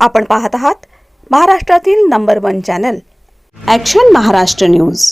आपण पाहत आहात महाराष्ट्रातील number one channel. Action Maharashtra news.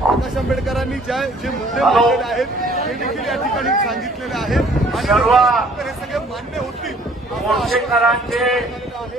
Prakash आंबेडकरांनी ज्या जे मुद्दे मांडलेले आहेत ते देखील या ठिकाणी सांगितलेले आहेत. आणि हे सगळे मान्य होतील. आहे.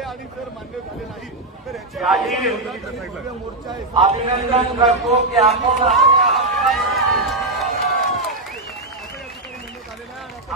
आणि जर मान्य झाले नाही तर भव्य मोर्चा आहे.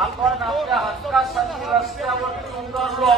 आपण आपल्या हक्कासाठी रस्त्यावरती उतरलो.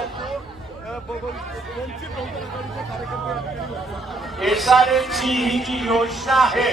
एसआरएची ही जी योजना आहे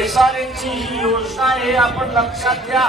एसआरएची ही योजना आहे आपण लक्षात घ्या.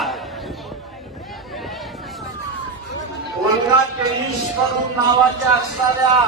ओल्गा टेनिस करून नावाच्या असणाऱ्या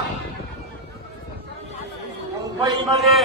मुंबईमध्ये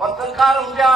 पत्रकार उद्या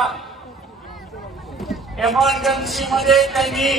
एमर्जन्सी मध्ये त्यांनी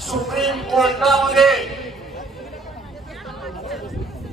सुप्रीम कोर्टामध्ये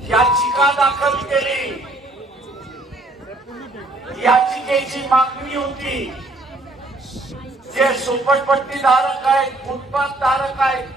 याचिका दाखल केली. याचिकेची मागणी होती. जे सुपटपट्टी धारक आहेत फुटपाथ धारक आहेत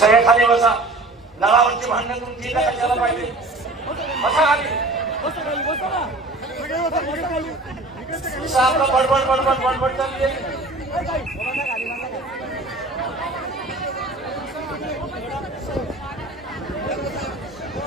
काही खाली बसा. नळावरची भांडण तुमची इथं पाहिजे. बसा खाली. बडबड बडबड बडबड चालली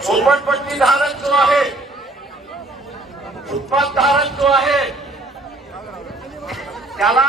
झोपडपट्टी धारक जो आहे उत्पाद धारक जो आहे त्याला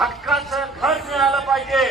हक्काचं घर मिळालं पाहिजे.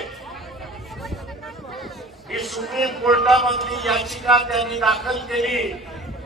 ही सुप्रीम कोर्टामधली याचिका त्यांनी दाखल केली.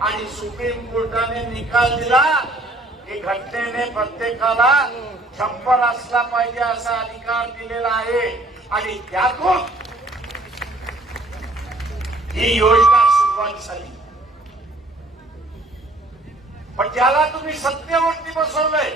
आणि सुप्रीम कोर्टाने निकाल दिला की घटनेने प्रत्येकाला छप्पर असला पाहिजे असा अधिकार दिलेला आहे. आणि त्यातून ही योजना सुरुवात झाली. पण ज्याला तुम्ही सत्तेवरती बसवलंय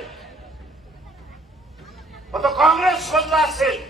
मग तो काँग्रेस मधला असेल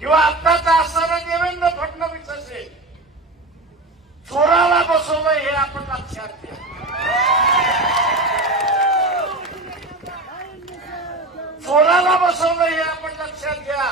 किंवा आत्ताचा असणारा देवेंद्र फडणवीस असेल चोराला बसवलं हे आपण लक्षात घ्या चोराला बसवलं हे आपण लक्षात घ्या.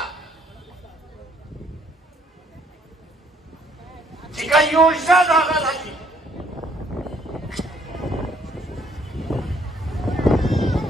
जी काही योजना जागा झाली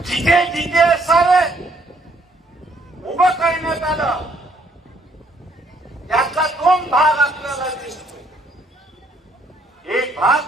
जिथे जिथे सारे उभं करण्यात आलं त्याचा दोन भाग आपल्याला भाग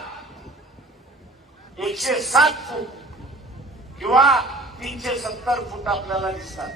एकशे सात फूट किंवा तीनशे सत्तर फूट आपल्याला दिसतात.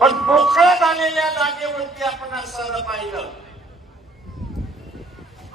पण मोकळ्या झालेल्या जागेवरती आपण असं पाहिलं.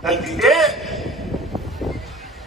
तर तिथे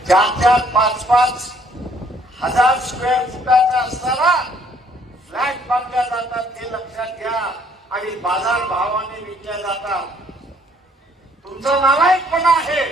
चार चार पाच पाच हजार स्क्वेअर फुटाचा असणारा फ्लॅट बांधल्या जातात हे लक्षात घ्या. आणि बाजार भावाने विकल्या जातात. तुमचा नालायकपणा आहे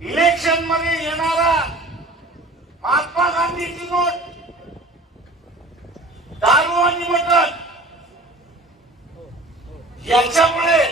इलेक्शनमध्ये येणारा महात्मा गांधीची नोट दारू आणि मटण याच्यामुळे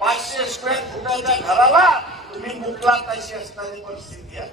पाचशे स्क्वेअर फुटाच्या घराला तुम्ही मुकला तशी असणारी परिस्थिती आहे.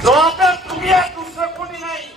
जबाबदार तुम्ही दुसरं कोणी नाही.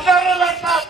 लढणारे लढतात.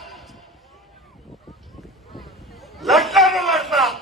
लढणारे लढतात.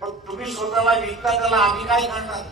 पण तुम्ही स्वतःला विकता त्याला आम्ही काय करणार?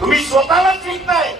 तुम्ही स्वतःलाच विकताय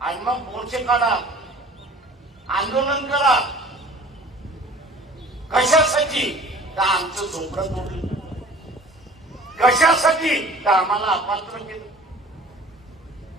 आणि मग मोर्चे काढा. आंदोलन करा. कशासाठी? का आमचं झोपडं तोडलं. कशासाठी? तर आम्हाला अपात्र केलं.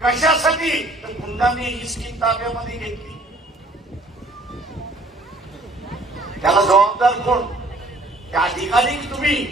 कशासाठी? तर गुंडांनी ही स्कीम ताब्यामध्ये घेतली. त्याला जबाबदार कोण? त्या अधिकारी की तुम्ही?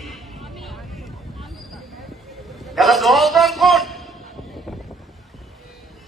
त्याला जबाबदार कोण?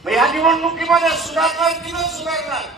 मग या निवडणुकीमध्ये सुधारणार की न सुधारणार?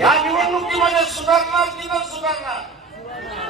या निवडणुकीमध्ये सुधारणार की न सुधारणार?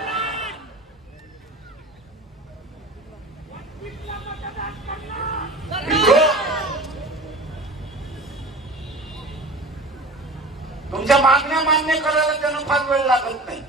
तुमच्या मागण्या मान्य करायला त्यांना फार वेळ लागत नाही.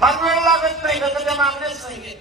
फार वेळ लागत नाही का त्या मागण्याच नाही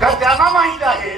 का त्यांना माहीत आहे?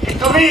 की तुम्ही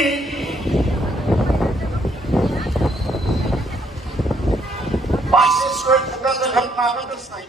पाचशे स्क्वेअर फुटाचं घर मागतच नाही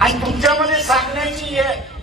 आणि तुमच्यामध्ये सांगण्याची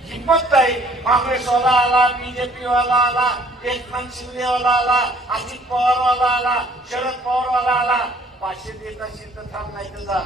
हिंमत आहे. काँग्रेसवाला आला बीजेपीवाला आला यशवंत शिंदेवाला आला अजित पवारवाला आला शरद पवारवाला आला. पाचशे देत असेल तर थांब नाही तर जा.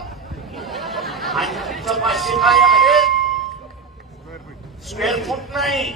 आणि तुमचं पाचशे काय आहे? स्क्वेअर फूट नाही.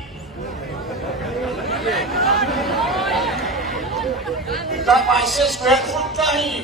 तुमचा पाचशे स्क्वेअर फूट नाही.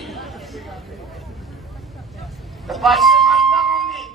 पाचशे मानता कोणी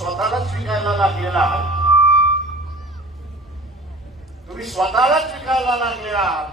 स्वतःला स्वीकारायला स्वतःलाच विकायला लागलेला आहात. तुम्ही स्वतःलाच विकायला लागलेला आहात.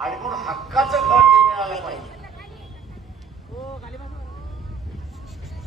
आणि म्हणून हक्काचं घर ते मिळालं पाहिजे.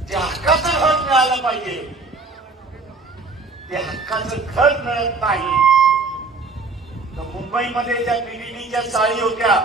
ते हक्काचं घर मिळालं पाहिजे ते हक्काचं घर मिळत नाही. तर मुंबईमध्ये ज्या बीडीडीच्या चाळी होत्या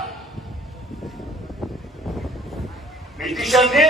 ब्रिटिशांनी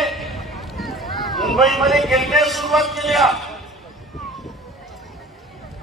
मुंबईमध्ये गिरण्यास सुरुवात केल्या.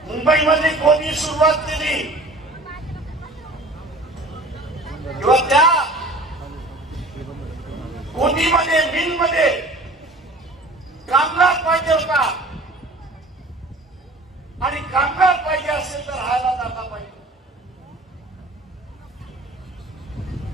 मुंबईमध्ये कोणी सुरुवात केली? किंवा त्या कोणीमध्ये मिलमध्ये कामगार पाहिजे होता? आणि कामगार पाहिजे असेल तर राहायला जाता पाहिजे.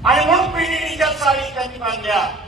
आणि म्हणून पिढीच्या चाळी त्यांनी बांधल्या.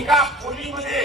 एका खोलीमध्ये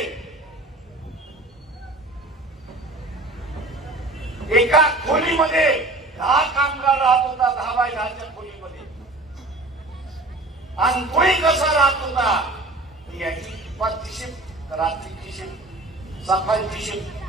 एका खोलीमध्ये दहा कामगार राहत होता दहा बाय दहाच्या खोलीमध्ये. आणि तोही कसा राहत होता? याची दुपारची शिफ्ट रात्रीची शिफ्ट सकाळची शिफ्ट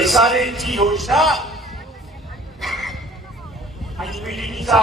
एसआरएची योजना आणि बीडीपीचा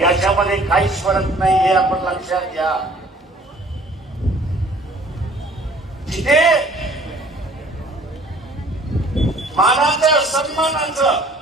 याच्यामध्ये काहीच फरक नाही हे आपण लक्षात घ्या. तिथे मानाचं सन्मानाचं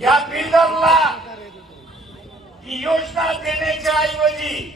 या बिल्डरला ही योजना देण्याच्या ऐवजी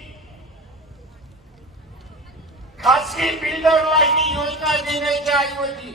खासगी बिल्डरला ही योजना देण्याच्या ऐवजी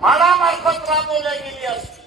मानामार्फत राबवल्या गेली असते.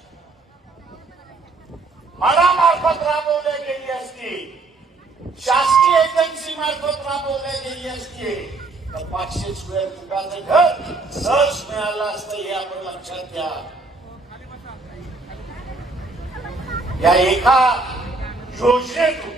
मानामार्फत राबवल्या गेली असती. शासकीय एजन्सी मार्फत राबवल्या गेली असती. तर पाचशे स्क्वेअर फुटाचं घर सहज मिळालं असतं हे आपण लक्षात घ्या. या एका योजनेतून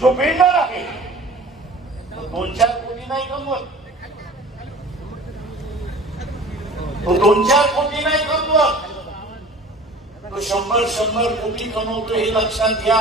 जो बिल्डर आहे तो दोन चार कोटी नाही कमवत. तो दोन चार कोटी नाही कमवत. तो शंभर शंभर कोटी कमवतो हे लक्षात घ्या.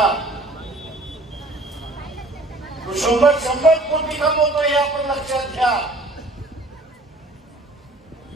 तो शंभर शंभर कोटी कमवतो हे आपण लक्षात घ्या.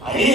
आणि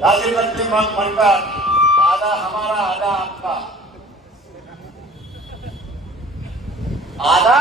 राजेंद्र मग म्हणतात आधा हमारा आधा आपका आधा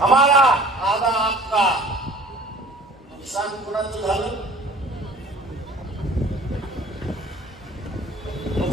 हमारा आधा आपका नुकसान कुणाचं झालं?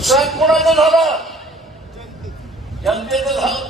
नुकसान कोणाचं झालं? जनतेचं झालं.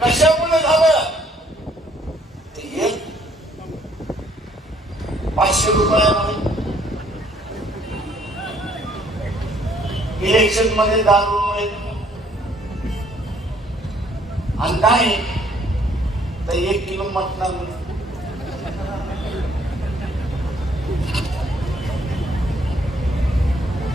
कशामुळे झालं? ते एक पाचशे रुपयामध्ये इलेक्शनमध्ये दारूमुळे आणि नाही तर एक किलो मटणार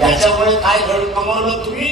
याच्यामुळे काय घर कमवलं तुम्ही?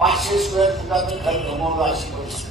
पाचशे स्क्वेअर फुटाचं घर कमवलं अशी परिस्थिती.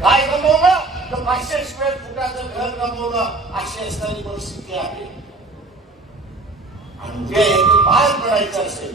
काय कमवलं? तर पाचशे स्क्वेअर फुटाचं घर कमवलं अशी असणारी परिस्थिती आहे. आणि उद्या यातून बाहेर पडायचं असेल.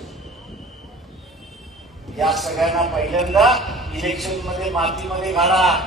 या सगळ्यांना पहिल्यांदा इलेक्शनमध्ये मातीमध्ये घाला.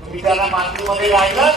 तुम्ही त्यांना मातीमध्ये राहिलं.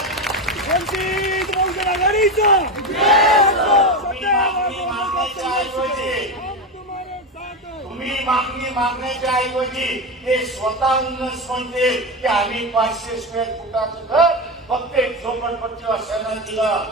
मागणी मागण्याच्या ऐवजी ते स्वतःहून म्हणते की आम्ही पाचशे स्क्वेअर फुटाचं घर फक्त एक झोपडपट्टी वर्षांना दिलं.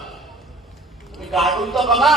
तुम्ही गाडून तर बघा.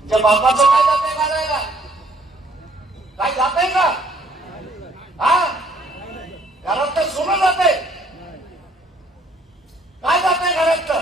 तुमच्या बापाचं काय जाते गाडायला काय जाते का? हा? घरात तर सोनं जाते काय जाते घरात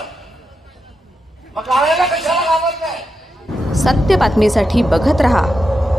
मग गाळायला कशाला घाबरताय? सत्य बातमीसाठी बघत रहा.